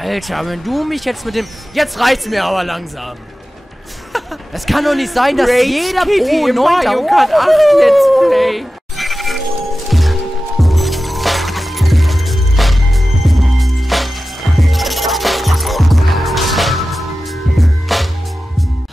Alter, wenn du mich jetzt mit dem... Jetzt reicht's mir aber langsam. Das kann doch nicht sein, dass Rage jeder Kitty 9. Mario Kart 8 Let's Play.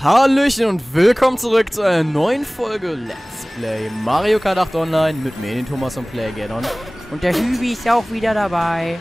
Hallöchen und willkommen zurück zu einer neuen Folge Let's Play Mario Kart 8 Online mit mir, den Thomas und Playgaddon. Und der Hübi ist auch wieder dabei.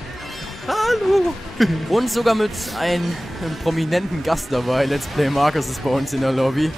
Hallo. Und sogar mit einem prominenten Gast dabei. Let's Play Markus ist bei uns in der Lobby.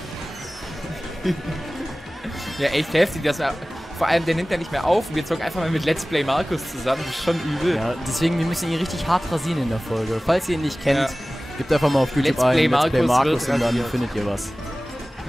Ja, echt heftig. Das war, vor allem, der nimmt ja nicht mehr auf. Und wir zocken einfach mal mit Let's Play Markus zusammen. Das ist schon übel. Ja, deswegen, wir müssen ihn richtig hart rasieren in der Folge. Falls ihr ihn nicht kennt, Ja. gebt einfach mal auf YouTube Let's ein Play Let's Play Markus und dann rasiert. findet ihr was.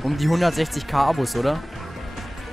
Um die 160k Abos, oder?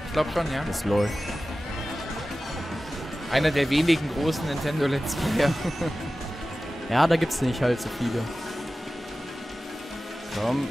Ich glaube schon, ja. Das läuft. Einer der wenigen großen Nintendo Let's Player. Ja, da gibt's nicht halt so viele. Komm.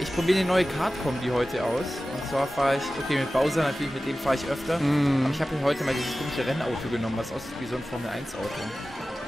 Ich probiere eine neue Kart-Kombi heute aus. Und zwar fahre ich, okay, mit Bowser natürlich, mit dem fahre ich öfter. Mm. Aber ich habe mir heute mal dieses komische Rennauto genommen, was aussieht wie so ein Formel-1-Auto.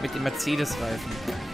Mit dem Mercedes-Reifen.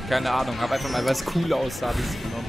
Keine Ahnung, habe einfach mal was cool aussah, habe ich genommen.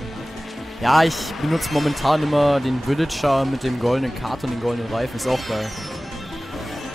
Ja, ich benutze momentan immer den Villager mit dem goldenen Kart und den goldenen Reifen. Ist auch geil.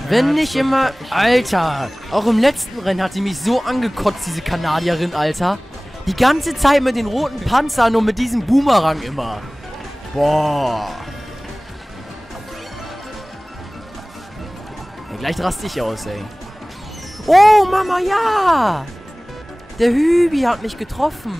Wenn nicht immer... Alter! Auch im letzten Rennen hat sie mich so angekotzt, diese Kanadierin, Alter. Die ganze Zeit mit den roten Panzern und mit diesem Boomerang immer. Boah. Ey, gleich raste ich aus, ey. Oh, Mama, ja! Der Hübi hat mich getroffen.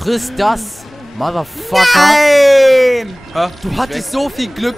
Friss das, Motherfucker. Nein! Du hattest so viel Glück.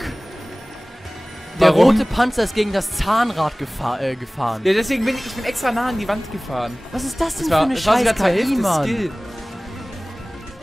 Der Warum? rote Panzer ist gegen das Zahnrad gefahr, äh, gefahren. Ja, deswegen bin ich, ich bin extra nah an die Wand gefahren. Was ist das denn Das für war, eine das war sogar scheiß KI, Mann? Skill.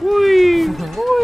Hui.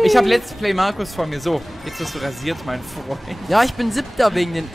Ich habe Let's Play Markus vor mir. So, jetzt wirst du rasiert, mein Freund. Ja, ich bin siebter wegen den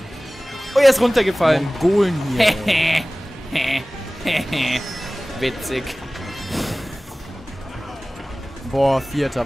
Oh, er ist runtergefallen. Mongolen hier. Witzig. Boah, vierter.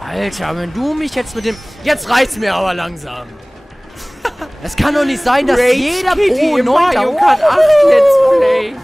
Alter, wenn du mich jetzt mit dem... Jetzt reicht's mir aber langsam. Es kann doch nicht sein, dass Rage jeder Kitty pro im 9. Mario Kart 8 Let's Play.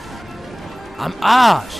Am Arsch.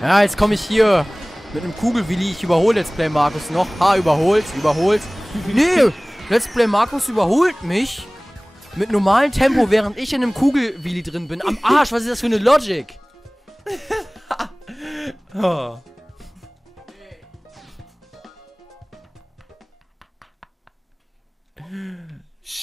Ja, jetzt komme ich hier mit einem Kugelwilli. Ich überhole Let's Play Markus noch. Ha, überholt, überholt. Nee, Let's Play Markus überholt mich mit normalem Tempo, während ich in einem Kugelwilli drin bin. Am Arsch, was ist das für eine Logik? Oh.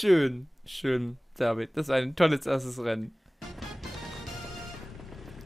Schön, schön, David. Das ist ein tolles erstes Rennen.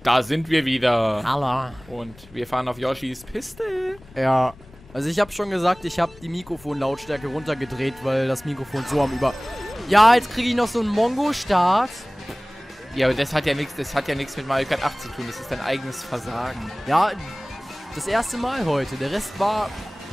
Da sind wir wieder. Hallo. Und wir fahren auf Yoshis Piste. Ja. Also ich habe schon gesagt, ich habe die Mikrofonlautstärke runtergedreht, weil das Mikrofon so am über... Ja, jetzt kriege ich noch so einen Mongo-Start. Ja, aber das hat ja nichts, das hat ja nichts mit Mario Kart 8 zu tun. Das ist dein eigenes Versagen. Ja, das erste Mal heute. Der Rest war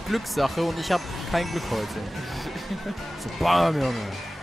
Glückssache und ich habe kein Glück heute. so, bam, Junge.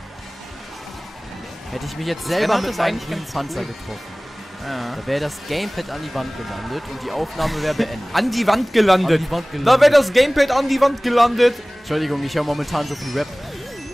Hätte ich mich jetzt selber mit meinem grünen Panzer cool. getroffen. Ja. Da wäre das Gamepad an die Wand gelandet und die Aufnahme wäre beendet. An die Wand An gelandet. die Wand Da gelandet. wäre das Gamepad an die Wand gelandet. Entschuldigung, ich höre momentan so viel Rap.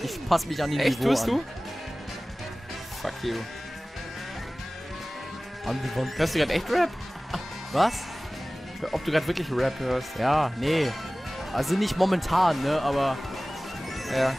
Ich passe mich an die Echt, Niveau tust an. du? Fuck you. An die Wand. Hörst du gerade echt Rap? Was? Ob du gerade wirklich Rap hörst? Ja, nee. Also nicht momentan, ne, aber Ja.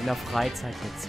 in der Freizeit jetzt so.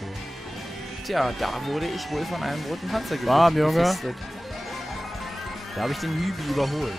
Tja, da wurde ich wohl von einem roten Panzer ge- Warm, Junge. gefistet. Da habe ich den Hübi überholt.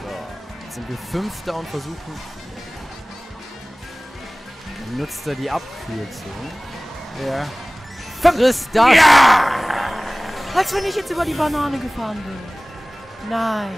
So, jetzt sind wir Fünfter und versuchen... Dann nutzt er die Abkürzung. Ja. Friss das! Ja! Als wenn ich jetzt über die Banane gefahren bin. Nein.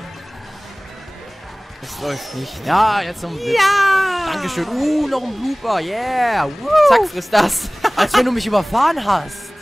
Das läuft nicht. Ja, jetzt noch ein Witz. Ja! Dankeschön. Uh, noch ein Blooper. Yeah. Woo. Zack, friss das. Als wenn du mich überfahren hast.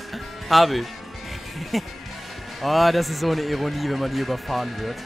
Habe ich. Oh, das ist so eine Ironie, wenn man hier überfahren wird.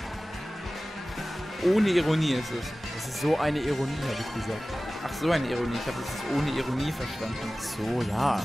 Ohne Ironie ist es. Das ist so eine Ironie, habe ich gesagt. Ach, so eine Ironie. Ich habe es ohne Ironie verstanden. So, ja.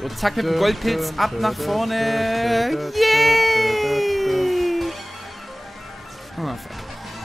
So, zack, mit dem Goldpilz ab nach vorne. Yay!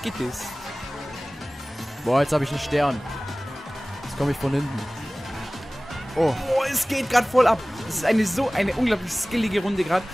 Geht es. Boah, jetzt habe ich einen Stern. Jetzt komme ich von hinten. Oh. Oh, es geht gerade voll ab. Es ist eine so eine unglaublich skillige Runde gerade.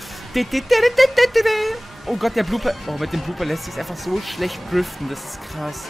Oh Gott, der Blooper. Oh, mit dem Blooper lässt sich einfach so schlecht driften. Das ist krass.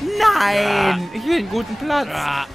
Nein! Ich will einen guten Platz.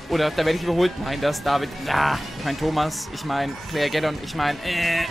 Oder da werde ich überholt. Nein, das ist David. Ja. Ich meine Thomas. Ich meine Player Geddon. Ich meine. Äh.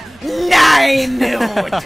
Nein! Rote.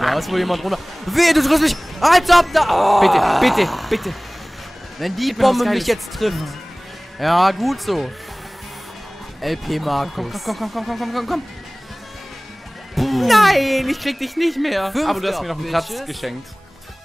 Da ist wohl jemand runter. Weh, du triffst mich. Als ob da. Oh. bitte, bitte, bitte. Wenn die Gib Bombe mich jetzt trifft. Ja, gut so. LP Komm, Markus. komm, komm, komm, komm, komm, komm, komm. Nein, ich krieg dich nicht mehr. Fünfter, Aber du hast mir noch einen Platz Bitches. geschenkt.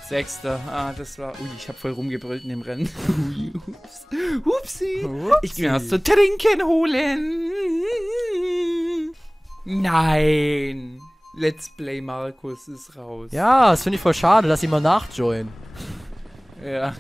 Sechster. Ah, das war. Ui, ich habe voll rumgebrüllt in dem Rennen. Ups. Upsi. Ich geh mir was zu trinken holen. Nein. Let's Play Markus ist raus. Ja, das finde ich voll schade. Lass ihn mal nachjoinen. Ja.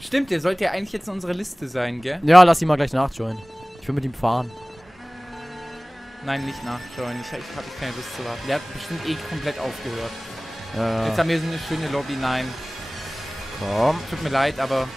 Stimmt, der sollte ja eigentlich jetzt in unserer Liste sein, gell? Ja, lass ihn mal gleich nachjoinen. Ich will mit ihm fahren. Nein, nicht nachschauen. Ich, ich habe keine Lust zu warten. Der hat bestimmt eh komplett aufgehört. Ja, Jetzt haben wir so eine schöne Lobby. Nein. komm. Tut mir leid, aber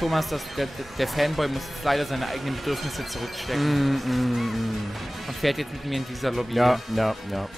Thomas, das, der, der Fanboy muss jetzt leider seine eigenen Bedürfnisse zurückstecken Mm, mm, und fährt jetzt mit mir in dieser Lobby. mm. Ja, ja, ja.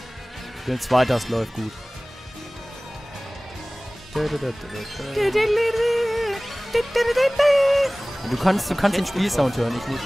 Ich bin Zweiter, es läuft gut. Du kannst, du kannst den Spielsound hören, ich nicht.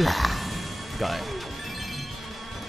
Ja. Geil.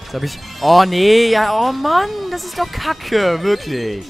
Jetzt hab ich. Oh nee, ja, oh Mann, das ist doch Kacke, wirklich.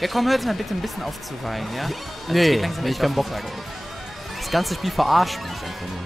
Ja, komm, hör jetzt mal bitte ein bisschen auf zu weinen, ja? Also Nee, nee, ich keinen auf Bock. Sack. Das ganze Spiel verarscht mich einfach nur.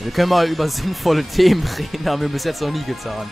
Wir können mal über sinnvolle Themen reden, haben wir bis jetzt noch nie getan.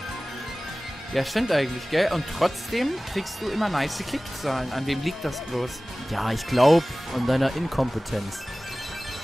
Ja, stimmt eigentlich, gell? Und trotzdem kriegst du immer nice Klickzahlen. An wem liegt das bloß? Ja, ich glaube an deiner Inkompetenz.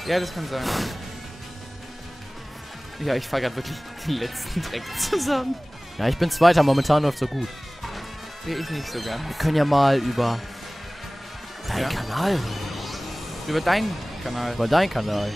Ja, das kann sein. Ja, ich fahr grad wirklich den letzten Dreck zusammen. Ja, ich bin Zweiter, momentan läuft so gut. Sehe ich nicht so gern. Wir können ja mal über deinen Ja. Kanal reden. Über deinen Kanal. Über deinen Kanal.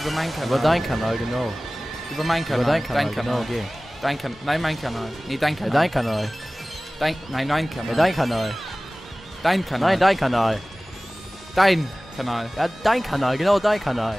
Über meinen Kanal. Über deinen Kanal, genau. Über meinen Kanal. Über deinen Kanal, Dein Kanal. genau, okay. Dein Kanal. Nein, mein Kanal. Nee, dein Ja, Kanal. dein Kanal. Dein, nein, mein Kanal. Ja, dein Kanal. dein Kanal. Nein, dein Kanal. dein Kanal. Ja, dein Kanal, genau dein Kanal.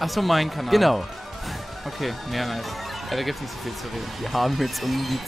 Ach so, mein Kanal. Genau. Okay, ja, nice. Ja, da gibt's nicht so viel zu reden. Wir haben jetzt um die...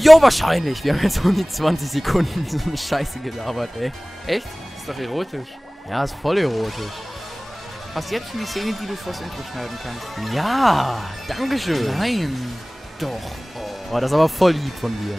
Jo, wahrscheinlich. Wir haben jetzt um die 20 Sekunden so eine Scheiße gelabert, ey. Echt? Ist doch erotisch. Ja, ist voll erotisch. Hast du jetzt schon die Szene, die du vors Intro schneiden kannst? Ja, dankeschön. Nein. Doch. Oh, das ist aber voll lieb von dir.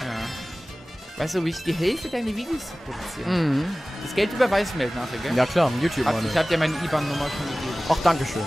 Ja. Weißt du, wie ich die Hälfte deiner Videos produziere? Mhm. Das Geld überweist mir halt nachher, gell? Ja klar, YouTube Mann. ich hab dir meine IBAN-Nummer schon gegeben. Ach, dankeschön.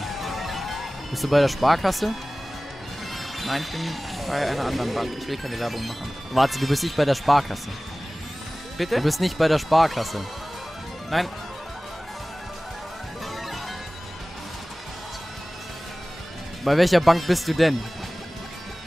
Bist du bei der Sparkasse? Nein, ich bin bei einer anderen Bank. Ich will keine Werbung machen. Warte, du bist nicht bei der Sparkasse. Bitte? Du bist nicht bei der Sparkasse. Nein. Bei welcher Bank bist du denn?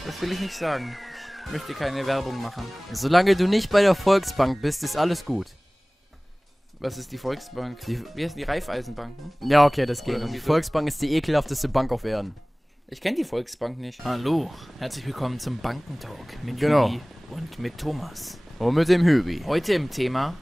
Das will ich nicht sagen. Ich möchte keine Werbung machen. Solange du nicht bei der Volksbank bist, ist alles gut. Was ist die Volksbank? Die- Wie heißt die Raiffeisenbank? Hm? Ja, okay, das geht. Die. Volksbank ist die ekelhafteste Bank auf Erden. Ich kenne die Volksbank nicht. Hallo, herzlich willkommen zum Bankentalk mit Genau. Juli und mit Thomas. Und mit dem Hübi. Heute im Thema,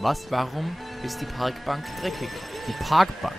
Was? warum ist die Parkbank dreckig? Die Parkbank.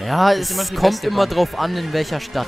Ja, ist es immer kommt immer Bank. drauf an, in welcher Stadt.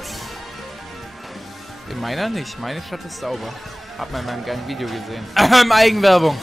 In meiner nicht. Meine Stadt ist sauber. Hab mal in meinem geilen Video gesehen. Ähm, Eigenwerbung.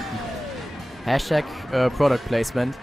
Hashtag äh, Product Placement.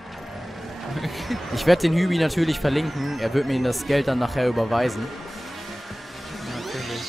Ich werde den Hübi natürlich verlinken. Er wird mir das Geld dann nachher überweisen. Natürlich.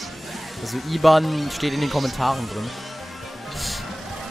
Also IBAN steht in den Kommentaren drin.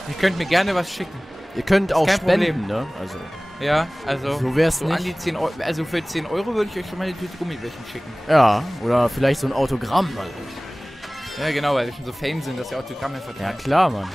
Ihr könnt mir gerne was schicken. Ihr könnt auch spenden, Problem. ne? Also, Ja, also so wär's so an nicht. die 10 Euro. Also für 10 Euro würde ich euch schon mal eine Tüte Gummibärchen schicken. Ja, oder vielleicht so ein Autogramm. Also. Ja, genau, weil wir schon so fame sind, dass wir Autogramme Ja, verteilen. klar, Mann.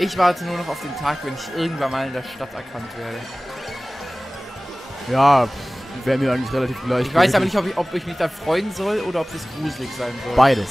Ich warte nur noch auf den Tag, wenn ich irgendwann mal in der Stadt erkannt werde. Ja, wäre mir eigentlich relativ gleich. Ich weiß aber nicht, ob ich, ob ich mich da freuen soll oder ob das gruselig sein soll. Beides.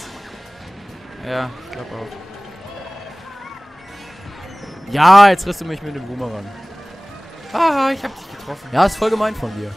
Ja, ich glaube auch. Ja, jetzt riss du mich mit dem Boomerang. Ah, ich hab dich getroffen. Ja, ist voll gemein von dir.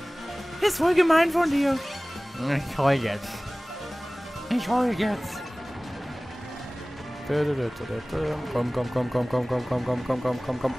Ist voll gemein von dir. Ich heul jetzt. Ich heul jetzt. Komm, komm, komm, komm, komm, komm, komm, komm, komm, komm, komm, komm.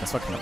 Das war knapp.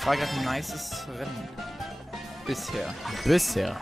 Ich war gerade ein nices Rennen. Bisher. Bisher.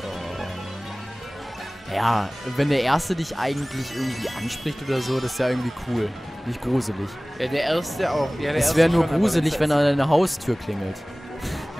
Komm. Ja, wenn der Erste dich eigentlich irgendwie anspricht oder so, das ist ja irgendwie cool. Nicht gruselig. Ja, der erste auch. Ja, der Es wäre nur gruselig, wenn an deine Haustür klingelt.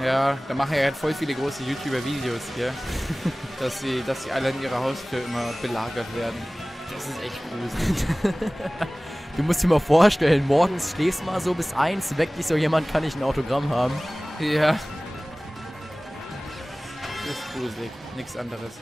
Ja, da machen ja halt voll viele große YouTuber-Videos hier, dass sie, dass sie alle an ihrer Haustür immer belagert werden. Das ist echt gruselig. Du musst dir mal vorstellen, morgens schläfst mal so bis eins, weckt dich so jemand, kann ich ein Autogramm haben. ja. Das ist gruselig. Nichts anderes.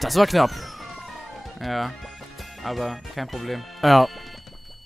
Das war knapp. Ja. Aber kein Problem. Ja.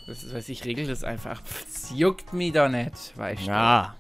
Das ist, weiß ich, regel das einfach. Das juckt mich doch nicht. Weißt du? Ja,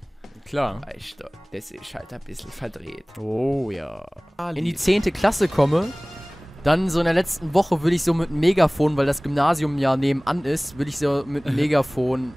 klar. Weißt du, das ist halt ein bisschen verdreht. Oh ja. In die 10. Klasse komme, dann so in der letzten Woche würde ich so mit einem Megafon, weil das Gymnasium ja nebenan ist, würde ich so mit einem Megafon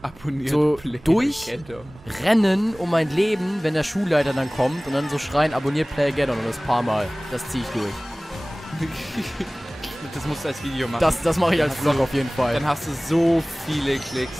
Abonniert so Play durch- Kendo. rennen um mein Leben, wenn der Schulleiter dann kommt und dann so schreien, abonniert Play Again und das paar Mal. Das ziehe ich durch. Das musst du als Video machen. Das, das mache ich als Ach Vlog auf jeden Fall. Dann hast du so viele Klicks.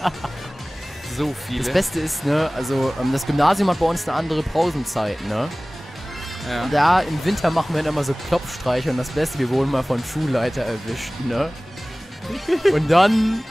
so viele. Das Beste ist, ne, also ähm, das Gymnasium hat bei uns eine andere Pausenzeit, ne? ja. Und da im Winter machen wir dann immer so Klopfstreiche und das Beste, wir wurden mal von Schulleiter erwischt, ne? Und dann,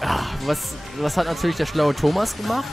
ah, was, was hat natürlich der schlaue Thomas gemacht?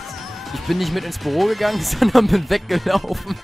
Ich bin nicht mit ins Büro gegangen, sondern bin weggelaufen.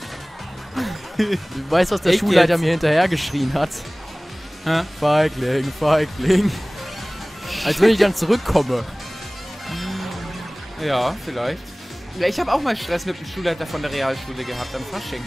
Du weißt, was der Echt Schulleiter jetzt? mir hinterher geschrien hat? Hä? Feigling, Feigling. Als wenn ich dann zurückkomme. Ja, vielleicht. Ja, ich habe auch mal Stress mit dem Schulleiter von der Realschule gehabt am Fasching.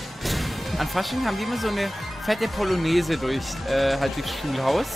An Fasching haben die immer so eine fette Polonaise durch, äh, halt durchs Schulhaus.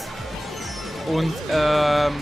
Und, ähm,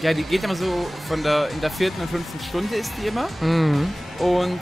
ja, die geht immer so von der, in der vierten und fünften Stunde ist die immer. Mhm. Und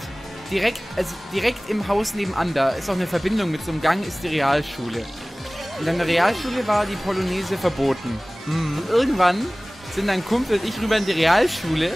direkt, also direkt im Haus nebenan, da ist auch eine Verbindung mit so einem Gang, ist die Realschule. Und an der Realschule war die Polonaise verboten. Mhm. Und irgendwann sind dann Kumpel und ich rüber in die Realschule,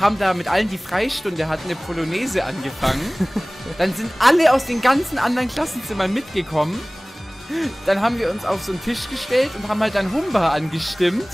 haben da mit allen, die Freistunde hatten, eine Polonaise angefangen. dann sind alle aus den ganzen anderen Klassenzimmern mitgekommen. Dann haben wir uns auf so einen Tisch gestellt und haben halt dann Humba angestimmt.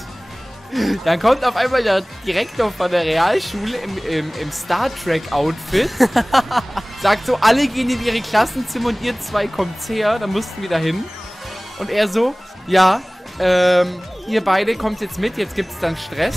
Dann kommt auf einmal der Direktor von der Realschule im, im, im Star Trek Outfit. sagt so, alle gehen in ihre Klassenzimmer und ihr zwei kommt her. Dann mussten wir da hin. Und er so, ja, ähm, ihr beide kommt jetzt mit, jetzt gibt's dann Stress.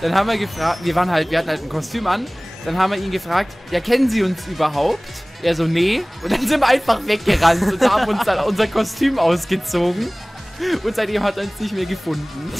Dann haben wir gefragt, wir waren halt, wir hatten halt ein Kostüm an. Dann haben wir ihn gefragt, ja, kennen Sie uns überhaupt? Er so, nee. Und dann sind wir einfach weggerannt und haben uns dann unser Kostüm ausgezogen. Und seitdem hat er uns nicht mehr gefunden.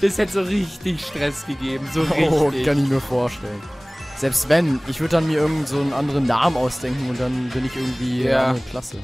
Das hätte so richtig Stress gegeben, so Oh, richtig. kann ich mir vorstellen. Selbst wenn, ich würde dann mir irgend so einen anderen Namen ausdenken und dann bin ich irgendwie Ja. anderen Klasse.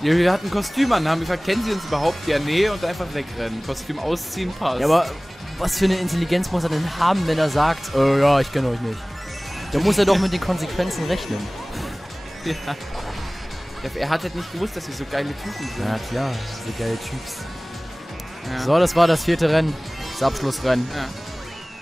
Ja, wir hatten Kostüm an, haben gefragt, kennen Sie uns überhaupt? Ja, nee, und einfach wegrennen. Kostüm ausziehen, passt. Ja, aber was für eine Intelligenz muss er denn haben, wenn er sagt, äh, ja, ich kenne euch nicht? Da muss er doch mit den Konsequenzen rechnen. Ja. Ja, er hat halt nicht gewusst, dass wir so geile Typen sind. Ja, klar, diese geile Typs. Ja. So, das war das vierte Rennen. Das Abschlussrennen. Ja.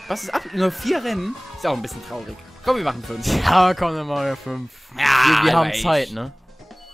Was ist ab? Nur vier Rennen? Ist auch ein bisschen traurig. Komm, wir machen fünf. Ja, komm, dann machen wir fünf. wir wir haben Zeit, ne?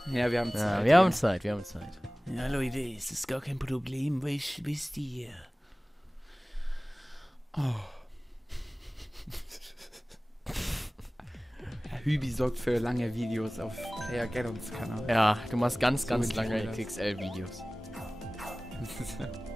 Ja, wir haben Ja, Zeit. wir haben Zeit, wir haben Zeit. Ja, Leute, es ist gar kein Problem, wisst, wisst ihr. Oh. Hübi sorgt für lange Videos auf Player Gallons Kanal. Ja, du machst ganz, So ganz ich lange mir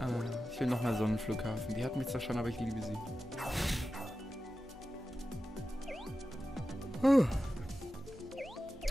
Äh, ich will nochmal Sonnenflughafen. Die hatten mich zwar schon, aber ich liebe sie. Huh.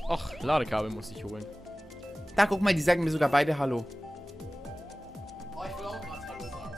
Och, Ladekabel muss ich holen. Da, guck mal, die sagen mir sogar beide Hallo. Oh, ich will auch mal Hallo sagen.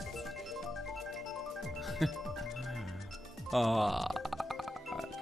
oh,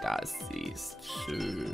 das ist schön.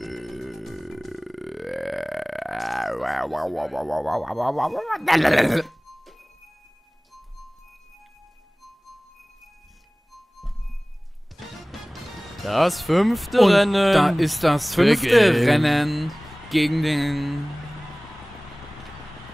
Das fünfte Und Rennen. da ist das fünfte Beginnt. Rennen gegen den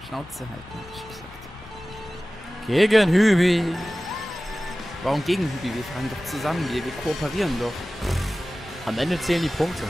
Schnauze halten, hab ich gesagt. Gegen Hübi. Warum gegen Hübi? Wir fahren doch zusammen, wir, wir kooperieren doch. Am Ende zählen die Punkte.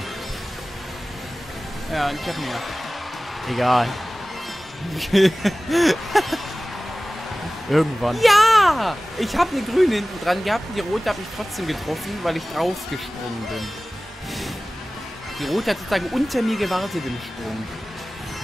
Ja, ich hab mehr. Egal. Irgendwann. Ja! Ich habe eine grüne hinten dran gehabt und die rote habe ich trotzdem getroffen, weil ich draufgesprungen bin. Die rote hat sozusagen unter mir gewartet im Sprung.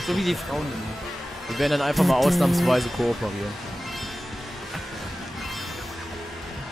So wie die Frauen immer. Wir werden dann einfach mal ausnahmsweise kooperieren.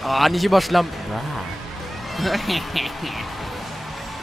Ah, nicht überschlampen. Ah.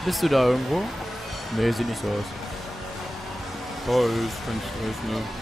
Bist du da irgendwo? Nee, sieht nicht so aus. Oh, ist kein Stress, ne?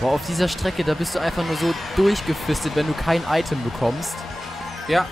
Boah, auf dieser Strecke, da bist du einfach nur so durchgefistet, wenn du kein Item bekommst. Ja,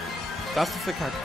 da hast du verkackt.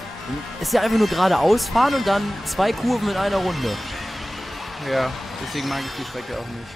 Ist ja einfach nur geradeaus fahren und dann zwei Kurven in einer Runde. Ja, deswegen mag ich die Strecke auch nicht.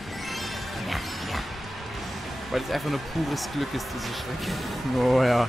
Weil es einfach nur pures Glück ist, diese Strecke. Oh ja.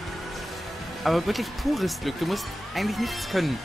Aber wirklich pures Glück. Du musst eigentlich nichts können.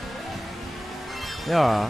Ja.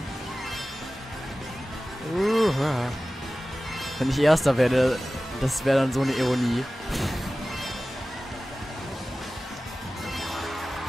Uh, Wenn ich Erster werde, das wäre dann so eine Ironie.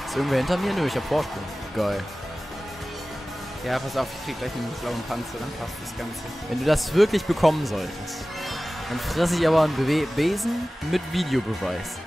Ist irgendwer hinter mir? Nö, ich hab Vorsprung. Geil. Ja, pass auf, ich krieg gleich einen blauen Panzer, dann passt das Ganze. Wenn du das wirklich bekommen solltest, dann fresse ich aber einen Be Besen mit Videobeweis.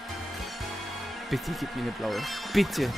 Bitte gib mir eine blaue. Bitte.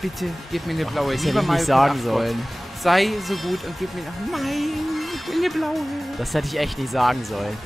Bitte gib mir eine blaue. Das hätte Lieber ich nicht sagen sollen. Sei so gut und gib mir noch. Nein, ich will eine blaue. Das hätte ich echt nicht sagen sollen.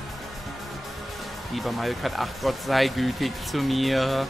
Lieber Mario Kart 8 Gott, sei gütig zu mir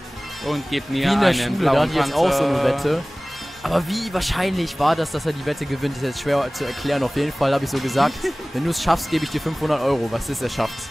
und gib mir Wie in der einen Schule, da blauen ich jetzt auch so eine Wette. Aber wie wahrscheinlich war das, dass er die Wette gewinnt, ist jetzt schwer zu erklären. Auf jeden Fall habe ich so gesagt, wenn du es schaffst, gebe ich dir 500 Euro. Was ist, er schafft's.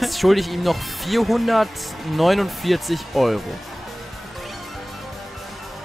Jetzt schulde ich ihm noch 449 Euro.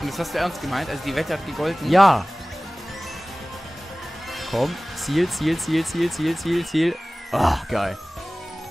Und das hast du ernst gemeint? Also die Wette hat gegolten? Ja. Komm, Ziel, Ziel, Ziel, Ziel, Ziel, Ziel, Ziel. Ah, geil.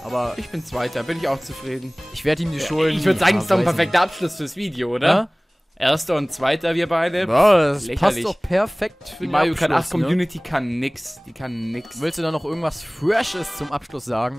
Aber Ich bin Zweiter, bin ich auch zufrieden. ich werde ihm die Schulden... Ich würde sagen, das ist doch ein perfekter Abschluss fürs Video, nicht. oder? Ja? Erster und Zweiter, wir beide. Ja, das Lächerlich. passt doch perfekt für Die Mario Kart 8 Abschluss, ne? Community kann nix. Die kann nix. Willst du da noch irgendwas Freshes zum Abschluss sagen?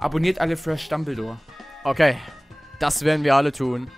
Abonniert alle Fresh Dumbledore. Okay, das werden wir alle tun.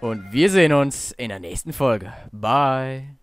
Und wir sehen uns in der nächsten Folge. Bye.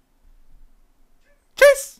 Tschüss!